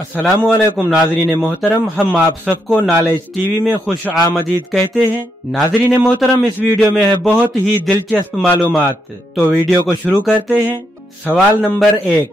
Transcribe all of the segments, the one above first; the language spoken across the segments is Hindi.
असलम नाजरीन मोहतरम। हम आप सबको नॉलेज टीवी में खुश आमदीद कहते हैं। नाजरीन मोहतरम, इस वीडियो में है बहुत ही दिलचस्प मालूम तो वीडियो को शुरू करते हैं। सवाल नंबर एक।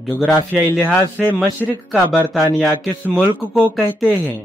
जोग्राफियाई लिहाज से मशरक का बरतानिया किस मुल्क को कहते हैं?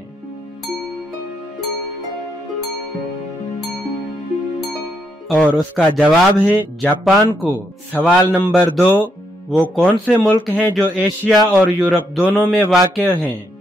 और उसका जवाब है जापान को। सवाल नंबर दो। वो कौन से मुल्क हैं जो एशिया और यूरोप दोनों में वाक़ हैं?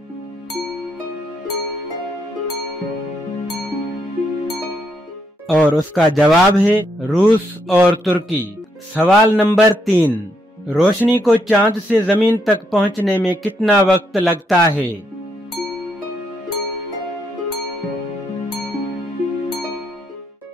और उसका जवाब है रूस और तुर्की। सवाल नंबर तीन, रोशनी को चाँद से ज़मीन तक पहुँचने में कितना वक्त लगता है?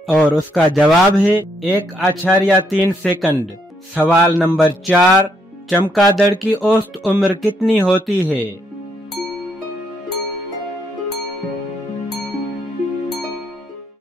और उसका जवाब है एक आचार्य तीन सेकंड। सवाल नंबर चार, चमकादड़ की औसत उम्र कितनी होती है?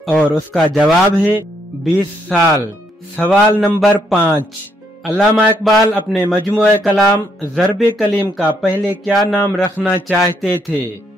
और उसका जवाब है बीस साल। सवाल नंबर पाँच, अलामा इकबाल अपने मजमु कलाम जरब कलीम का पहले क्या नाम रखना चाहते थे?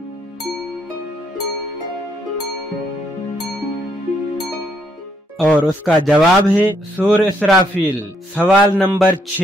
और उसका जवाब है सूर इसराफील। सवाल नंबर छ।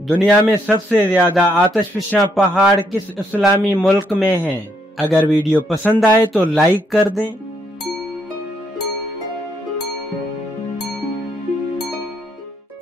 दुनिया में सबसे ज़्यादा आतशफिशा पहाड़ किस इस्लामी मुल्क में हैं? अगर वीडियो पसंद आए तो लाइक कर दें।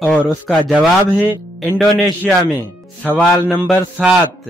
और उसका जवाब है इंडोनेशिया में। सवाल नंबर सात।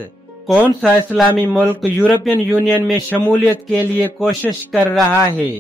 कौन सा इस्लामी मुल्क यूरोपियन यूनियन में शमूलियत के लिए कोशिश कर रहा है?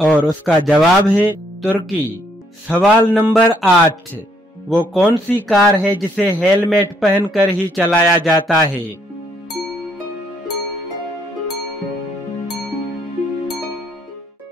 और उसका जवाब है तुर्की। सवाल नंबर आठ। वो कौन सी कार है जिसे हेलमेट पहनकर ही चलाया जाता है?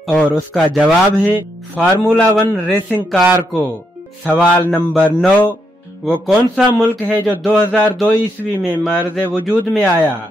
और उसका जवाब है फार्मूला वन रेसिंग कार को। सवाल नंबर नौ। वो कौन सा मुल्क है जो 2002 ईस्वी में मर्ज वजूद में आया?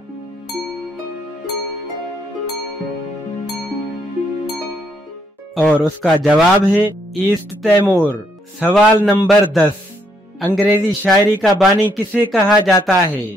और उसका जवाब है ईस्ट तैमूर। सवाल नंबर दस। अंग्रेज़ी शायरी का बानी किसे कहा जाता है?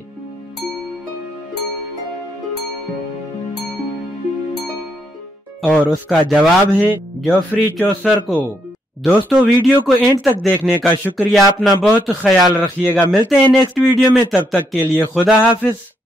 और उसका जवाब है जोफ्री चौसर को। दोस्तों, वीडियो को एंड तक देखने का शुक्रिया। अपना बहुत ख्याल रखिएगा। मिलते हैं नेक्स्ट वीडियो में। तब तक के लिए खुदा हाफिज।